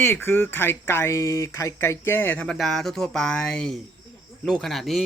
นี่คือไข่ไก่ไข่ไก่แจ้ธรรมดาทั่วๆไป ลูกขนาดนี้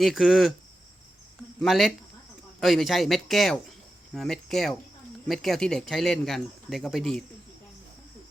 นี่คือเมล็ด เอ้ยไม่ใช่เม็ดแก้วเม็ดแก้ว เม็ดแก้วที่เด็กใช้เล่นกัน เด็กเอาไปดีด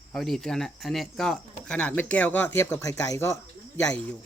เอาไปดีดกันนะอันนี้ก็ขนาดเม็ดแก้วก็เทียบกับไข่ไก่ก็ใหญ่อยู่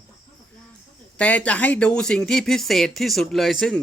แต่จะให้ดูสิ่งที่พิเศษที่สุดเลยซึ่ง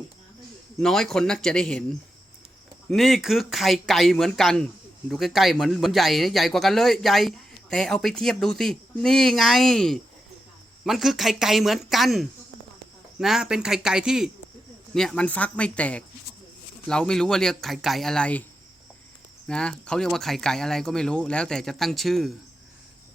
น้อยคนนักจะได้เห็น นี่คือไข่ไก่เหมือนกัน ดูใกล้ๆเหมือนเหมือนใหญ่ใหญ่กว่ากันเลยใหญ่ แต่เอาไปเทียบดูสิ นี่ไง มันคือไข่ไก่เหมือนกัน นะ เป็นไข่ไก่ที่ เนี่ยมันฟักไม่แตก เราไม่รู้ว่าเรียกไข่ไก่อะไร นะเขาเรียกว่าไข่ไก่อะไรก็ไม่รู้ แล้วแต่จะตั้งชื่อ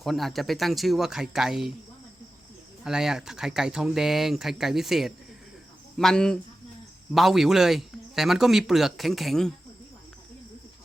คนอาจจะไปตั้งชื่อว่าไข่ไก่อะไรอะไข่ไก่ทองแดง ไข่ไก่วิเศษ มันเบาหวิวเลย แต่มันก็มีเปลือกแข็งๆ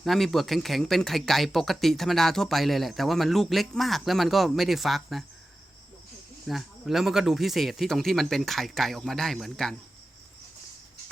นะมีเปลือกแข็งๆ เป็นไข่ไก่ปกติธรรมดาทั่วไปเลยแหละ แต่ว่ามันลูกเล็กมากแล้วมันก็ไม่ได้ฟักนะนะแล้วมันก็ดูพิเศษที่ตรงที่มันเป็นไข่ไก่ออกมาได้เหมือนกัน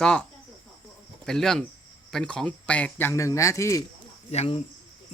ก็เป็นเรื่องเป็นของแปลกอย่างหนึ่งนะที่ยัง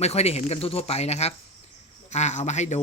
ไม่ค่อยได้เห็นกันทั่วๆไปนะครับ อ่าเอามาให้ดู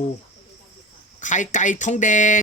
ไข่ไก่ทองแดง